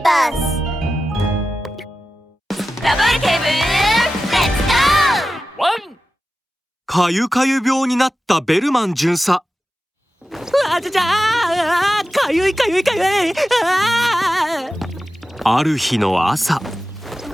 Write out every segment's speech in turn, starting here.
ーバース。ダブルケーブルレッツゴー。ワン。かゆかゆ病になったベルマン巡査。あちゃかゆいかゆいかゆい。ある日の朝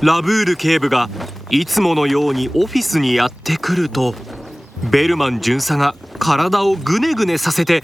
ラブール警部がいつものようにオフィスにやってくるとベルマン巡査が体をぐねぐねさせて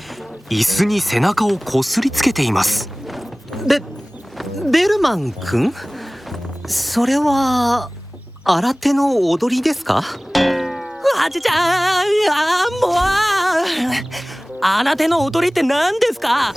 椅子に背中をこすりつけています。ベベルマン君？それは新手の踊りですか？あちゃちゃあーもう。あなたの踊りって何ですか？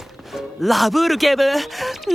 ラブール警部。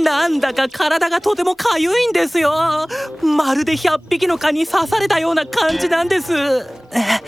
なんだか体がとてもかゆいんですよ。まるで100匹の蚊に刺されたような感じなんです。え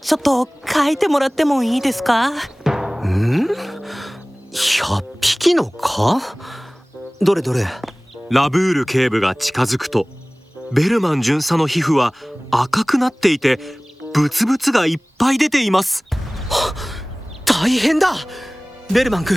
ちょっと書いてもらってもいいですか？ん？100匹の蚊？どれどれ？ラブール警部が近づくとベルマン巡査の皮膚は赤くなっていてブツブツがいっぱい出ています。大変だ！ベルマン君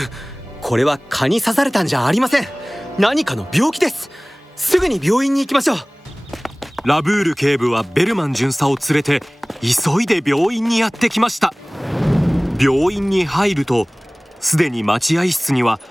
これは蚊に刺されたんじゃありません。何かの病気です。すぐに病院に行きましょう。ラブール警部はベルマン巡査を連れて急いで病院にやってきました。病院に入るとすでに待合室には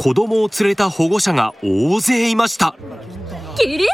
子供を連れた保護者が大勢いました。キリン先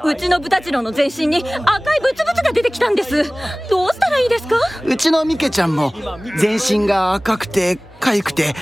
生うちのブタチロの全身に赤いブツブツが出てきたんです。どうしたらいいですか？うちのミケちゃんも全身が赤くて痒くて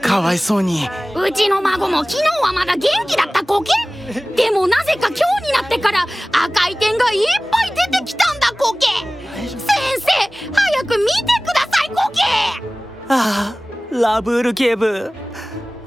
かわいそうに。うちの孫も昨日はまだ元気だったコケ。でもなぜか今日になってから赤い点がいっぱい出てきたんだコケ。先生早く見てくださいコケ。ああラブール警部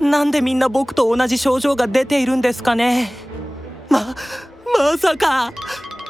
なんでみんな僕と同じ症状が出ているんですかね？ままさか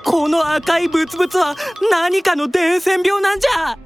この赤いブツブツは何かの伝染病なんじゃ？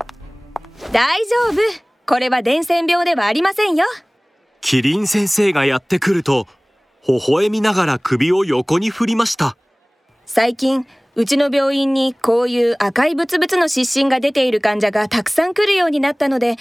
大丈夫。これは伝染病ではありませんよ。キリン先生がやってくると微笑みながら首を横に振りました。最近うちの病院にこういう赤いブツブツの湿疹が出ている患者がたくさん来るようになったので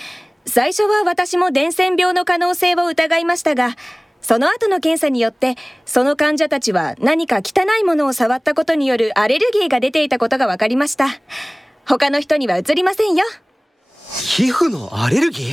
最初は私も伝染病の可能性を疑いましたがその後の検査によってその患者たちは何か汚いものを触ったことによるアレルギーが出ていたことが分かりました。他の人には移りませんよ。皮膚のアレルギ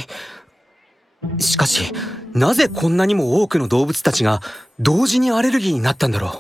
ー？しかしなぜこんなにも多くの動物たちが同時にアレルギーになったんだろう？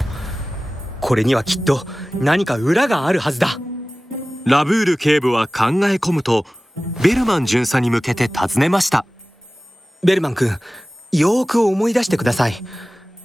これにはきっと何か裏があるはずだ。ラブール警部は考え込むとベルマン巡査に向けて尋ねました。ベルマン君よーく思い出してください。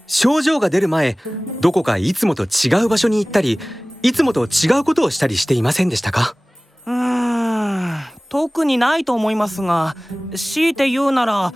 症状が出る前どこかいつもと違う場所に行ったりいつもと違うことをしたりしていませんでしたか？うーん特にないと思いますが強いて言うなら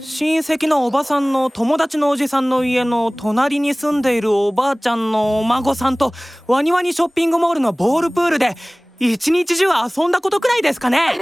親戚のおばさんの友達のおじさんの家の隣に住んでいるおばあちゃんのお孫さんとワニワニショッピングモールのボールプールで一日中遊んだことくらいですかね？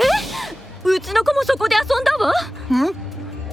うちの子もそこで遊んだわ？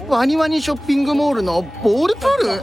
ワニワニショッピングモールのボールプール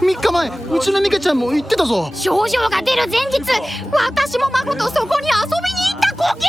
？3日前うちのミケちゃんも行ってたぞ。症状が出る前日私も孫とそこに遊びに行ったコケ！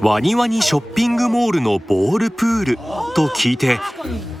ワニワニショッピングモールのボールプールと聞いて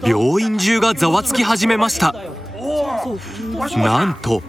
病院中がざわつき始めました。なんと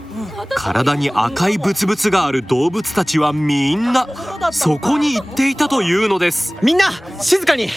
体に赤いブツブツがある動物たちはみんなそこに行っていたというのです。みんな静かに。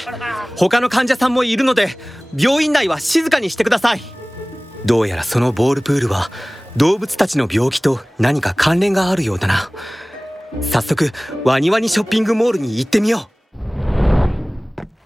他の患者さんもいるので病院内は静かにしてください。どうやらそのボールプールは動物たちの病気と何か関連があるようだな。早速ワニワニショッピングモールに行ってみよ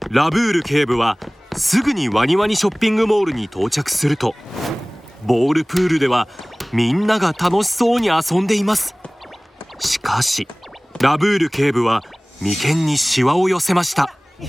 ラブール警部はすぐにワニワニショッピングモールに到着するとボールプールではみんなが楽しそうに遊んでいます。しかしラブール警部は眉間にシワを寄せました。う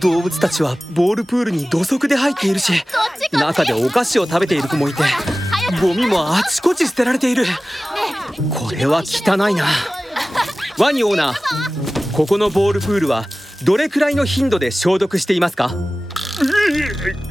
動物たちはボールプールに土足で入っているし中でお菓子を食べている子もいてゴミもあちこち捨てられている。これは汚いな。ワニオーナーここのボールプールはどれくらいの頻度で消毒していますか？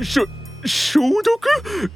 しょ消毒？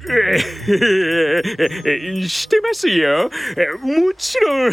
え ーしてますよ。もちろん。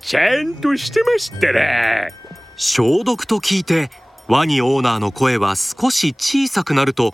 ちゃんとしてましたら。消毒と聞いてワニオーナーの声は少し小さくなると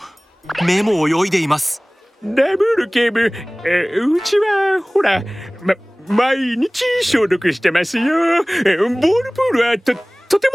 目も泳いでいます。ラブール警部えうちはほらま毎日消毒してますよ。ボールプールはととて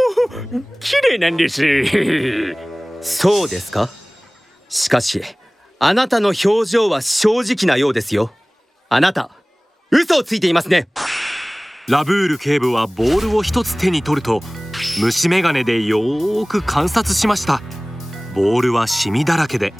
も綺麗なんです。そうですか？しかしあなたの表情は正直なようですよ。あなた嘘をついていますね。ラブール警部はボールを一つ手に取ると虫眼鏡でよーく観察しました。ボールはシミだらけで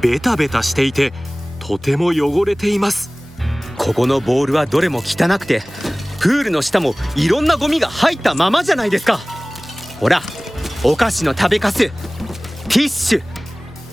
ベタベタしていてとても汚れています。ここのボールはどれも汚くてプールの下もいろんなゴミが入ったままじゃないですか。ほらお菓子の食べかすティッシュ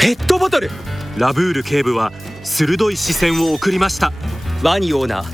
ペットボトル。ラブール警部は鋭い視線を送りました。ワニオーナー。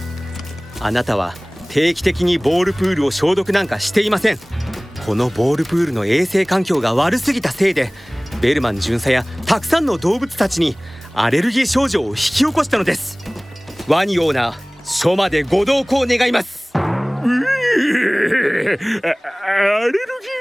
あなたは定期的にボールプールを消毒なんかしていません。このボールプールの衛生環境が悪すぎたせいでベルマン巡査やたくさんの動物たちにアレルギー症状を引き起こしたのです。ワニオーナー署までご同行願います。アアレルギ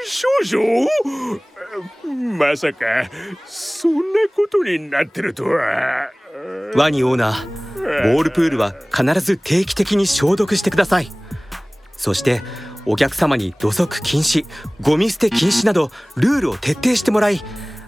ー症状？まさかそんなことになってるとは。ワニオーナーボールプールは必ず定期的に消毒してください。そしてお客様に土足禁止ゴミ捨て禁止などルールを徹底してもらい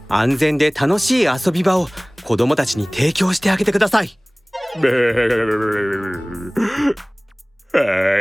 安全で楽しい遊び場を子供たちに提供してあげてください。は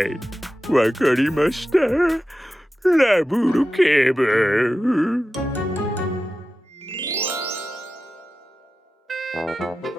い。わかりました。ラブール警部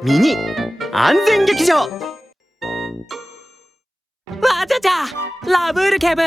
ミニ安全劇場。わちゃちゃラブール警部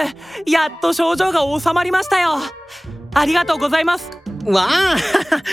やっと症状が収まりましたよ。ありがとうございます。わあ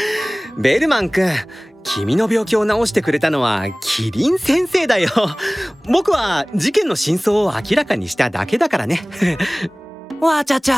ベルマン君君の病気を治してくれたのはキリン先生だよ。僕は事件の真相を明らかにしただけだからね。わちゃちゃ。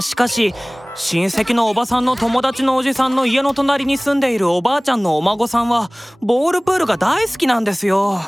しかし親戚のおばさんの友達のおじさんの家の隣に住んでいるおばあちゃんのお孫さんはボールプールが大好きなんですよ。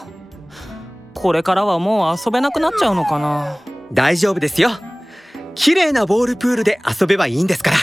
これからはもう遊べなくなっちゃうのかな？大丈夫ですよ。綺麗なボールプールで遊べばいいんですから。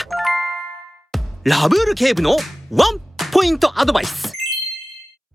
ラブール警部のワンポイントアドバイス。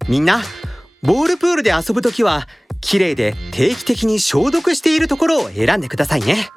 みんなボールプールで遊ぶときは綺麗で定期的に消毒しているところを選んでくださいね。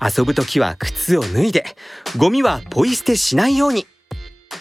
遊ぶときは靴を脱いでゴミはポイ捨てしないように。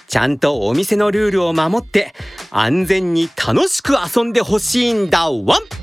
ちゃんとお店のルールを守って安全に楽しく遊んでほしいんだ。ワン！